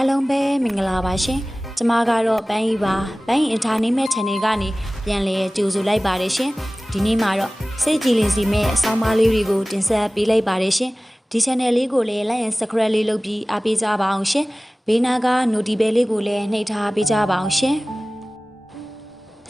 အားလုံးပဲမင်္ဂလာပါရှင်ကျမကတော့ပန်းကြီးပါပန်းကြီး entertainment channel ကနေပြန်လည်ကြိုဆိုလိုက်ပါတယ်ရှင်ဒီနေ့မှာတော့စိတ်ကြည်လင်စီမဲ့အဆောင်ပါလေးတွေကိုတင်ဆက်ပေးလိုက်ပါတယ်ရှင်ဒီ channel လေးကိုလည်း like and subscribe လေးလုပ်ပြီးအားပေးကြပါအောင်ရှင်ဘေးနားက notification လေးကိုလည်းနှိပ်ထားပေးကြပါအောင်ရှင်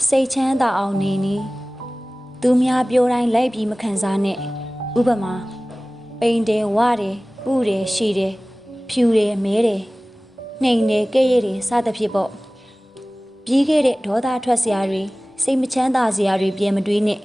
စိတ်ချမ်းသာအောင်နေနီးသူများပြောတိုင်းလိုက်ပြီးမခံစားနဲ့ဥပမာပိန်တယ်ဝတယ်ပူတယ်ရှည်တယ်ဖြူတယ်မဲတယ် နှိမ်တယ်ကဲ့ရဲ့တယ်စသဖြင့်ပေါ့ပြီးခဲ့တဲ့ဒေါသထွက်စရာတွေစိတ်မချမ်းသာစရာတွေပြန်မတွေးနဲ့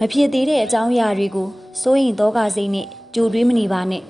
မဖြစ်သေးတဲ့အကြောင်းအရာတွေကိုစိုးရင်တော့ကစိတ်နဲ့ကြိုတွေးမနေပါနဲ့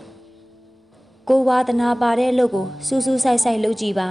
ကိုဝါသနာပါတဲ့အလုပ်ကိုစူးစူးဆိုင်ဆိုင်လုပ်ကြည့်ပါ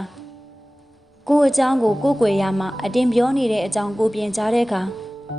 ကို့အကြောင်းကိုကိုယ်ွယ်ရမှာအတင်ပြောနေတဲ့အကြောင်းကိုပြင်ကြားတဲ့အခါ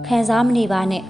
ခံစားမနေပါနဲ့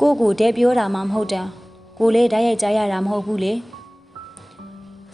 ကိုယ့်ကိုတဲပြောတာမှမဟုတ်တာကိုလည်းဓာတ်ရိုက်ကြားရတာမဟုတ်ဘူးလေ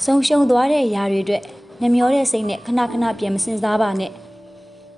ဆုံရှုံသွားတဲ့အရာတွေအတွက်နှမျောတဲ့စိတ်နဲ့ခဏခဏပြန်မစင်စားပါနဲ့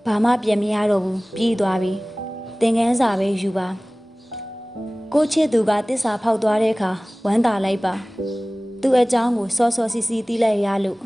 ဘာမှပြန်မရတော့ဘူးပြီးသွားပြီသင်ခန်းစာပဲယူပါကိုချစ်သူကတစ္ဆာဖောက်သွားတဲ့အခါဝမ်းသာလိုက်ပါသူ့အကြောင်းကိုစောစောစီစီတီးလိုက်ရလို့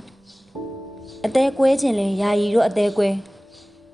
အသေးကွဲခြင်းလဲယာယီတော့အသေးကွဲ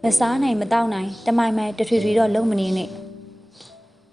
မစားနိုင်မတောက်နိုင်တမိုင်မိုင်တထွေထွေတော့လုံးမနေနဲ့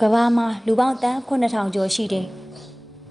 ကဘာမှာလူပေါင်းတန်း9000ကျော်ရှိတယ်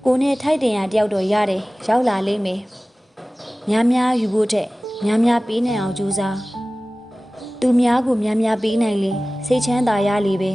ကိုနဲ့ထိုက်တင်ရတယောက်တော့ရတယ်ရောက်လာလိမ့်မယ်များများယူဖို့တဲ့များများပေးနိုင်အောင်ကြိုးစားသူများကိုများများပေးနိုင်လေစိတ်ချမ်းသာရလေပဲ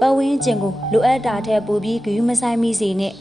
ပဝင်းကျင်ကိုလိုအပ်တာထက်ပိုပြီးဂရုမဆိုင်မိစေနဲ့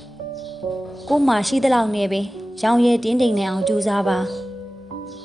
ကို့မှာရှိသလောက်နဲ့ပဲရောင်ရဲတင်းတိမ်နေအောင်ကြိုးစားပါ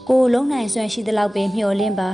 ကိုယ်လုံးနိုင်စွမ်းရှိသလောက်ပဲမျှော်လင့်ပါ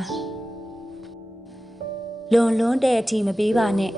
လွန်လွန်းတဲ့အထိမပေးပါနဲ့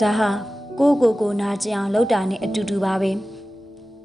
ဒါဟာ ကိုကိုကိုနာကျင်အောင်လုပ်တာနဲ့အတူတူပါပဲ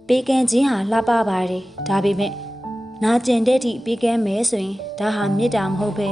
ပေးကမ်းခြင်းဟာလှပပါတယ်ဒါပေမဲ့နာကျင်တဲ့အထိပေးကမ်းမယ်ဆိုရင်ဒါဟာမေတ္တာမဟုတ်ပဲ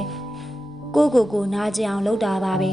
ကိုကိုကိုနာကျင်အောင်လုပ်တာပါပဲ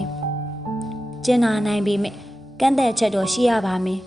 ကျင်နာနိုင်ပေမဲ့ကန့်တဲ့ချက်တော့ရှိရပါမယ်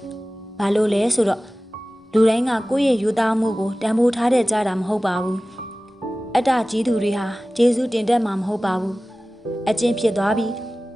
ဘာလို့လဲဆိုတော့လူတိုင်းကကိုယ့်ရဲ့ယူသားမှုကိုတန်ဖိုးထားတဲ့ကြတာမဟုတ်ပါဘူးအတ္တကြီးသူတွေဟာကျေးဇူးတင်တတ်မှာမဟုတ်ပါဘူးအကျင့်ဖြစ်သွားပြီး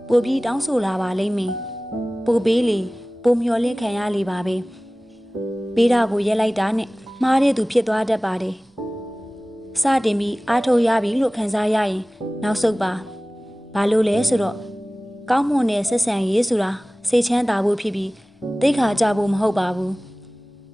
ပိုပြီးတောင်းဆိုလာပါလိမ့်မယ် ပိုပေးလေပိုမျောလင့်ခံရလေပါပဲပေးတာကိုရက်လိုက်တာနဲ့မှားတဲ့သူဖြစ်သွားတတ်ပါတယ်စတင်ပြီးအားထုတ်ရပြီလို့ခံစားရရင်နောက်ဆုတ်ပါဘာလို့လဲဆိုတော့ကောင်းမွန်တဲ့ဆက်ဆံရေးဆိုတာစိတ်ချမ်းသာဖို့ဖြစ်ပြီးသိခါကြဖို့မဟုတ်ပါဘူး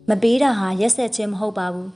မပေးတာဟာရက်ဆက်ခြင်းမဟုတ်ပါဘူး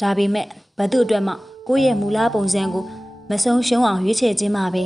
ဒါပေမဲ့ဘသူအတွက်မှကိုယ့်ရဲ့မူလပုံစံကိုမဆုံးရှုံးအောင်ရွေးချယ်ခြင်းပါပဲ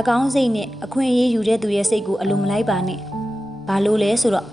အကောင်းစိတ်နဲ့အခွင့်အရေးယူတဲ့သူရဲ့စိတ်ကိုအလိုမလိုက်ပါနဲ့ဘာလို့လဲဆိုတော့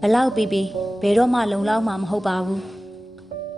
ဘလောက်ပြီးပြီးဘယ်တော့မှလုံလောက်မှာမဟုတ်ပါဘူး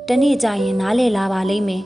တနေ့ကျရင်နားလေလာပါလိမ့်မယ်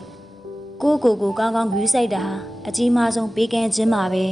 ကိုကိုကိုကောင်းကောင်းဂရုစိုက်တာဟာအကြီးမားဆုံးပေးကမ်းခြင်းပါပဲ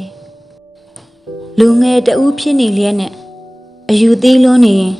လူငယ်တဦးဖြစ်နေလျက်နဲ့အယူသေးလွန်းနေရင်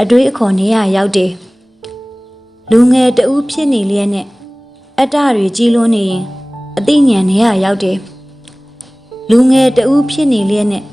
အတွေးအခေါ်နေရရောက်တယ်လူငယ်တဦးဖြစ်နေလျက်နဲ့အတ္တတွေကြီးလွန်းနေရင်အသိဉာဏ်နေရရောက်တယ် လူငယ်တဦးဖြစ်နေလျက်နဲ့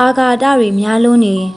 အာဃာတတွေများလွန်းနေရင်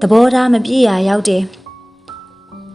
သဘောထားမပြည့်ရရောက်တယ်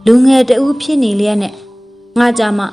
လူငယ်တဦးဖြစ်နေလျက်နဲ့ငါကြမှာ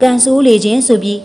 ကန်ဆိုးလေခြင်းဆိုပြီး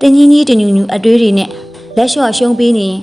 တငင်းကြီးတညူညူအတွေးတွေနဲ့လက်လျှော့ရှုံးပေးနေရင်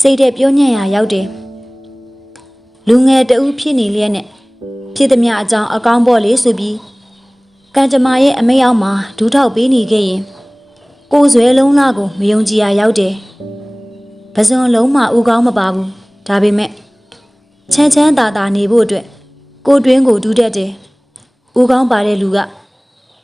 စိတ်တဲ့ပြောညံ့ရရောက်တယ်လူငယ်တဦးဖြစ်နေလျက်နဲ့ဖြစ်သမျှအကြောင်းအကောင်းပေါ်လေဆိုပြီးကံကြမ္မာရဲ့အမိတ်အောက်မှာဒူးထောက်ပေးနေခဲ့ရင်ကိုယ်ဆွဲလုံးလာကိုမယုံကြည်ရရောက်တယ် ပဇွန်လုံးမှဥကောင်းမပါဘူးဒါပေမဲ့ချမ်းချမ်းသာသာနေဖို့အတွက်ကိုတွင်းကိုဒူးတတ်တယ်ဥကောင်းပါတဲ့လူက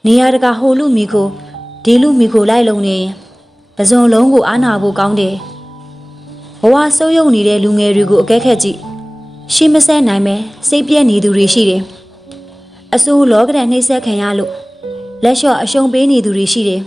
နေရာတကာဟိုလူမီခိုဒီလူမီခိုလိုက်လုံနေရင်ပဇွန်လုံးကိုအားနာဖို့ကောင်းတယ်ဘဝဆုပ်ယုပ်နေတဲ့လူငယ်တွေကိုအကဲခက်ကြည့်ရှိမဆဲနိုင်မယ်စိတ်ပြည့်နေသူတွေရှိတယ်အဆိုးလောကဒဏ်နှိမ့်ဆက်ခံရလို့လက်လျှော့အရှုံးပေးနေသူတွေရှိတယ်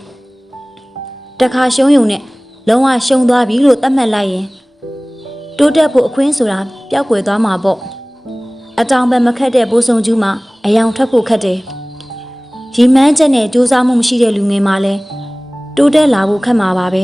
တခါရှုံးယုံနဲ့ လုံးဝရှုံးသွားပြီလို့သတ်မှတ်လိုက်ရင်တိုးတက်ဖို့အခွင့်ဆိုတာပျောက်ကွယ်သွားမှာပေါ့အတောင်ပဲမခက်တဲ့ဘိုးဆုံကျူးမှာအယောင်ထွက်ဖို့ခက်တယ်ရီမန်းချက်နဲ့စူးစမ်းမှုမရှိတဲ့လူငယ်မှလည်းတိုးတက်လာဖို့ခက်မှာပါပဲ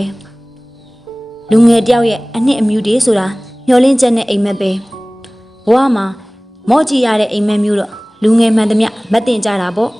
လူငယ်တယောက်ရဲ့အနှစ်အမြူတွေဆိုတာမျောလင်းချက်နဲ့အိမ်မက်ပဲဘဝမှာမော့ကြည့်ရတဲ့အိမ်မက်မျိုးတော့လူငယ်မှန်သမျှမတင်ကြတာပေါ့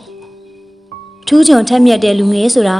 ထူးချွန်ထက်မြက်တဲ့လူငယ်ဆိုတာ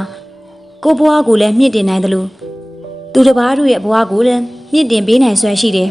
ကိုဘွားကိုလည်းမြင့်တင်နိုင်တယ်လို့ သူတစ်ပါးတို့ရဲ့ဘဝကိုလည်းမြင့်တင်ပေးနိုင်စွမ်းရှိတယ်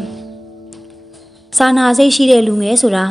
။စာနာစိတ်ရှိတဲ့လူငယ်ဆိုတာ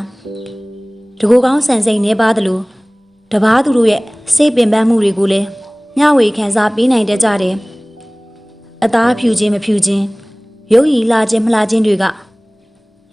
တကူကောင်းဆန်စိတ်နေပါသလိုဒတပားသူတို့ရဲ့စိတ်ပင်ပန်းမှုတွေကိုလည်းမျှဝေခံစားပေးနိုင်တတ်ကြတယ်အသားဖြူခြင်းမဖြူခြင်းရုပ်ရည်လာခြင်းမလာခြင်းတွေက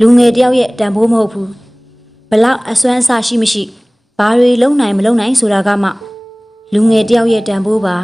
လူငယ်တယောက်ရဲ့တန်ဖိုးမဟုတ်ဘူးဘလောက်အစွမ်းအစရှိမရှိဘာတွေလုံနိုင်မလုံနိုင်ဆိုတာကမှလူငယ်တယောက်ရဲ့တန်ဖိုးပါ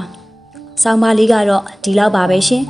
ဆောင်းပါးလေးကတော့ဒီလောက်ပါပဲရှင်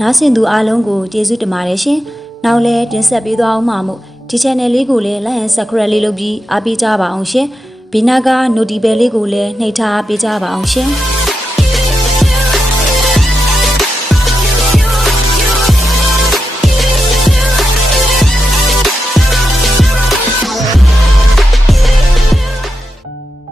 နားဆင်သူအားလုံးကိုကျေးဇူးတင်ပါတယ်ရှင်နောက်လဲတင်ဆက်ပေးသွားအောင်မှာမို့ဒီ channel လေးကိုလည်း like and subscribe လေးလုပ်ပြီးအားပေးကြပါအောင်ရှင်ဘီနာက notification လေးကိုလည်းနှိပ်ထားပေးကြပါအောင်ရှင်